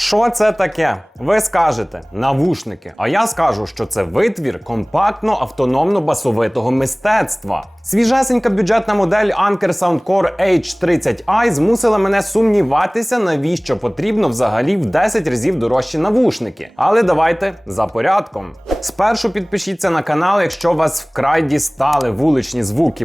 Що це таке? Ви скажете навушники. А я скажу, що це витвір компактно автономно басовитого мистецтва. Свіжесенька бюджетна модель Anker Soundcore H30i змусила мене сумніватися, навіщо потрібно взагалі в 10 разів дорожчі навушники. Але давайте за порядком. Спершу підпишіться на канал, якщо вас вкрай дістали вуличні звуки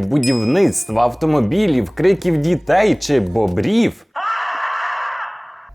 будівництва, автомобілів, криків дітей чи бобрів.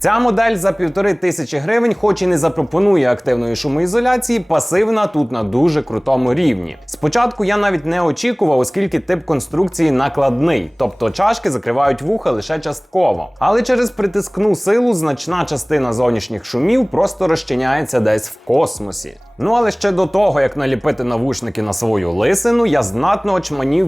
Ця модель за півтори тисячі гривень, хоч і не запропонує активної шумоізоляції, пасивна тут на дуже крутому рівні. Спочатку я навіть не очікував, оскільки тип конструкції накладний, тобто чашки закривають вуха лише частково. Але через притискну силу значна частина зовнішніх шумів просто розчиняється десь в космосі. Ну але ще до того, як наліпити навушники на свою лисину, я знатно очманів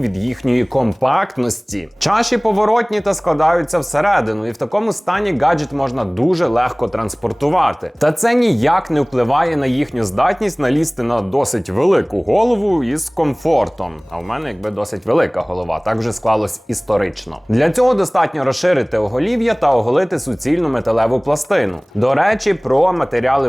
від їхньої компактності. Чаші поворотні та складаються всередину, і в такому стані гаджет можна дуже легко транспортувати. Та це ніяк не впливає на їхню здатність налізти на досить велику голову із комфортом. А в мене якби досить велика голова, так вже склалось історично. Для цього достатньо розширити оголів'я та оголити суцільну металеву пластину. До речі, про матеріали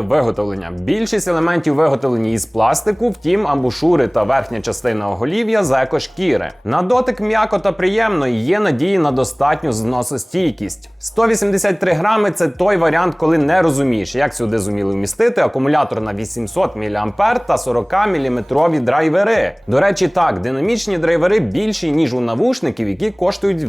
виготовлення. Більшість елементів виготовлені із пластику, втім, амбушури та верхня частина оголів'я з екошкіри. На дотик м'яко та приємно і є надії на достатню зносостійкість. 183 грами це той варіант, коли не розумієш, як сюди зуміли вмістити акумулятор на 800 мА та 40 мм драйвери. До речі, так, динамічні драйвери більші, ніж у навушників, які коштують в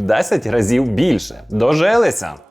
10 разів більше. Дожилися.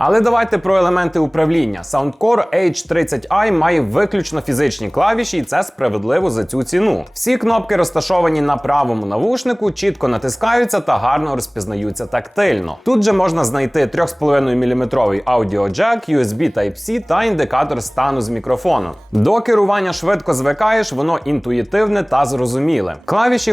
Але давайте про елементи управління. Soundcore H30i має виключно фізичні клавіші, і це справедливо за цю ціну. Всі кнопки розташовані на правому навушнику, чітко натискаються та гарно розпізнаються тактильно. Тут же можна знайти 3,5 мм аудіоджек, USB Type-C та індикатор стану з мікрофоном. До керування швидко звикаєш, воно інтуїтивне та зрозуміле. Клавіші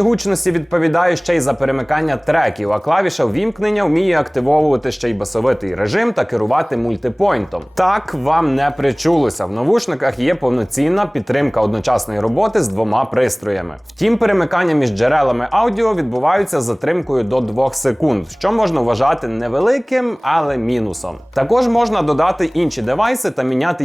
гучності відповідають ще й за перемикання треків, а клавіша ввімкнення вміє активовувати ще й басовитий режим та керувати мультипойнтом. Так вам не причулося. В навушниках є повноцінна підтримка одночасної роботи з двома пристроями. Втім, перемикання між джерелами аудіо відбуваються з затримкою до 2 секунд, що можна вважати невеликим, але мінусом. Також можна додати інші девайси та міняти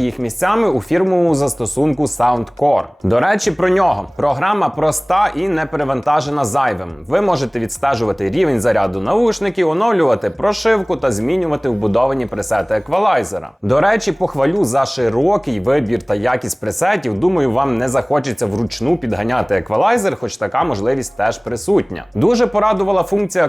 їх місцями у фірмовому застосунку Soundcore. До речі, про нього програма проста і не перевантажена зайвим. Ви можете відстежувати рівень заряду навушників, оновлювати прошивку та змінювати вбудовані пресети еквалайзера. До речі, похвалю за широкий вибір та якість пресетів. Думаю, вам не захочеться вручну підганяти еквалайзер, хоч така можливість теж присутня. Дуже порадувала функція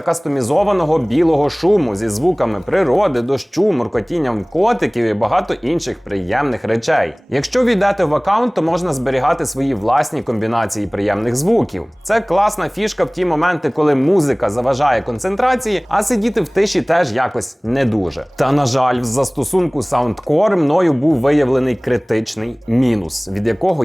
кастомізованого білого шуму зі звуками природи, дощу, муркотінням котиків і багато інших приємних речей. Якщо війдете в аккаунт, то можна зберігати свої власні комбінації приємних звуків. Це класна фішка в ті моменти, коли музика заважає концентрації, а сидіти в тиші теж якось не дуже. Та на жаль, в застосунку Soundcore мною був виявлений критичний мінус, від якого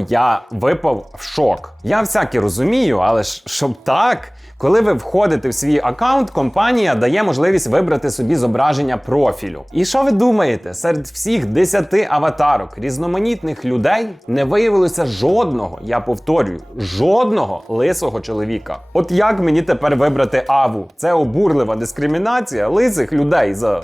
я випав в шок. Я всяке розумію, але ж щоб так. Коли ви входите в свій аккаунт, компанія дає можливість вибрати собі зображення профілю. І що ви думаєте? Серед всіх 10 аватарок різноманітних людей не виявилося жодного, я повторюю, жодного лисого чоловіка. От як мені тепер вибрати аву? Це обурлива дискримінація лисих людей за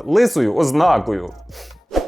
лисою ознакою.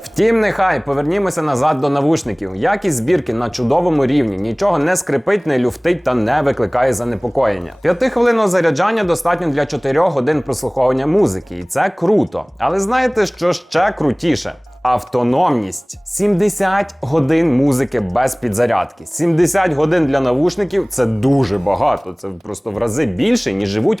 Втім, нехай повернімося назад до навушників. Якість збірки на чудовому рівні, нічого не скрипить, не люфтить та не викликає занепокоєння. П'ятихвилинного заряджання достатньо для 4 годин прослуховування музики, і це круто. Але знаєте, що ще крутіше? Автономність 70 годин музики без підзарядки. 70 годин для навушників це дуже багато. Це просто в рази більше, ніж живуть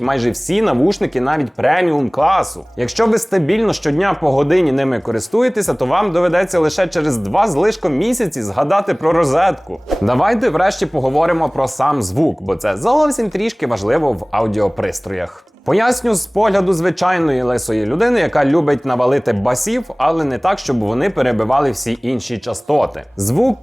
майже всі навушники, навіть преміум класу. Якщо ви стабільно щодня по годині ними користуєтеся, то вам доведеться лише через два з лишком місяці згадати про розетку. Давайте врешті поговоримо про сам звук, бо це зовсім трішки важливо в аудіопристроях. Поясню з погляду звичайної лисої людини, яка любить навалити басів, але не так, щоб вони перебивали всі інші частоти. Звук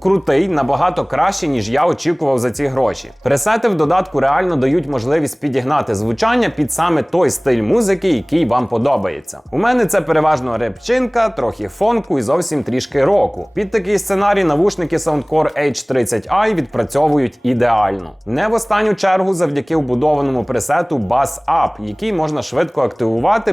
крутий, набагато краще, ніж я очікував за ці гроші. Пресети в додатку реально дають можливість підігнати звучання під саме той стиль музики, який вам подобається. У мене це переважно репчинка, трохи фонку і зовсім трішки року. Під такий сценарій навушники Soundcore H30i відпрацьовують ідеально. Не в останню чергу завдяки вбудованому пресету Bass Up, який можна швидко активувати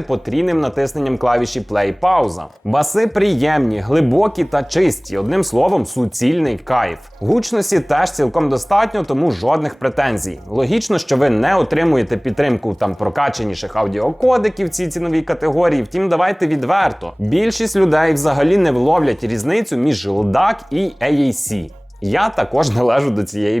потрійним натисненням клавіші Play-пауза. Баси приємні, глибокі та чисті. Одним словом, суцільний кайф. Гучності теж цілком достатньо, тому жодних претензій. Логічно, що ви не отримуєте підтримку там прокачаніших аудіокодиків в цій ціновій категорії. Втім, давайте відверто. Більшість людей взагалі не вловлять різницю між LDAC і AAC. Я також належу до цієї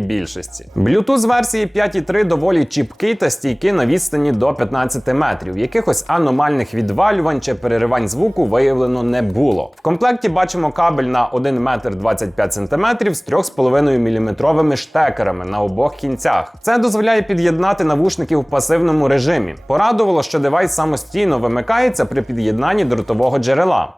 більшості. Bluetooth версії 5.3 доволі чіпкий та стійкий на відстані до 15 метрів. Якихось аномальних відвалювань чи переривань звуку виявлено не було. В комплекті бачимо кабель на 1 метр 25 сантиметрів з 3,5 мм штекерами на обох кінцях. Це дозволяє під'єднати навушники в пасивному режимі. Порадувало, що девайс самостійно вимикається при під'єднанні дротового джерела.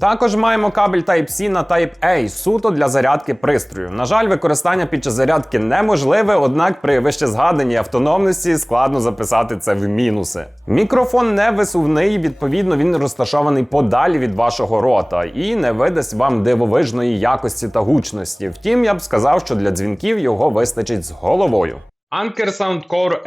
Також маємо кабель Type-C на Type-A суто для зарядки пристрою. На жаль, використання під час зарядки неможливе, однак при вище згаданій автономності складно записати це в мінуси. Мікрофон не висувний, відповідно, він розташований подалі від вашого рота і не видасть вам дивовижної якості та гучності. Втім, я б сказав, що для дзвінків його вистачить з головою. Anker Soundcore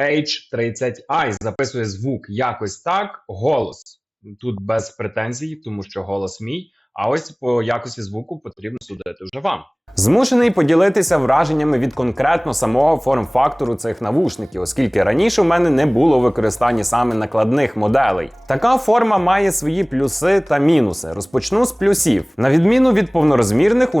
H30i записує звук якось так, голос. Тут без претензій, тому що голос мій. А ось по якості звуку потрібно судити вже вам. Змушений поділитися враженнями від конкретно самого форм-фактору цих навушників, оскільки раніше в мене не було використання саме накладних моделей. Така форма має свої плюси та мінуси. Розпочну з плюсів. На відміну від повнорозмірних, у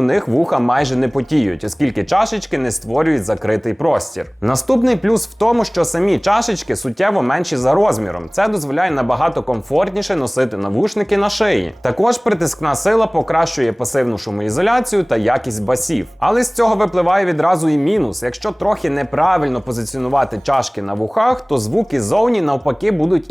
них вуха майже не потіють, оскільки чашечки не створюють закритий простір. Наступний плюс в тому, що самі чашечки суттєво менші за розміром. Це дозволяє набагато комфортніше носити навушники на шиї. Також притискна сила покращує пасивну шумоізоляцію та якість басів. Але з цього випливає відразу і мінус. Якщо трохи неправильно позиціонувати чашки на вухах, то звуки зовні навпаки будуть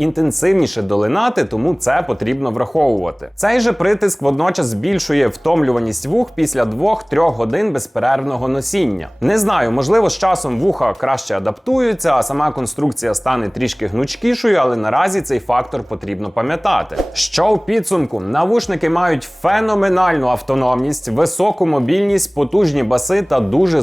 інтенсивніше долинати, тому це потрібно враховувати. Цей же притиск водночас збільшує втомлюваність вух після 2-3 годин безперервного носіння. Не знаю, можливо, з часом вуха краще адаптуються, а сама конструкція стане трішки гнучкішою, але наразі цей фактор потрібно пам'ятати. Що в підсумку, навушники мають феноменальну автономність, високу мобільність, потужні баси та дуже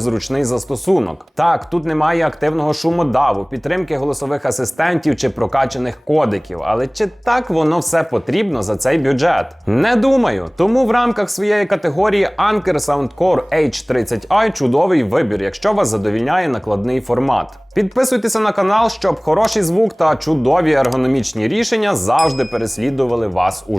зручний застосунок. Так, тут немає активного шумодаву, підтримки голосових асистентів чи прокачаних кодиків, але чи так воно все потрібно за цей бюджет? Не думаю. Тому в рамках своєї категорії Anker Soundcore H30i чудовий вибір, якщо вас задовільняє накладний формат. Підписуйтеся на канал, щоб хороший звук та чудові ергономічні рішення завжди переслідували вас у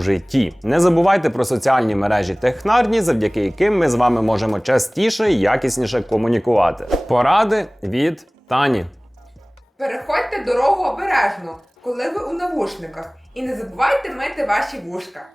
житті. Не забувайте про соціальні мережі Технарні, завдяки яким ми з вами можемо частіше і якісніше комунікувати. Поради від Тані. Переходьте дорогу обережно, коли ви у навушниках. І не забувайте мити ваші вушка.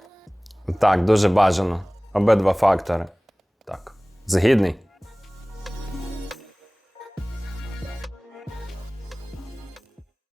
Так, дуже бажано. Обидва фактори. Так, згідний.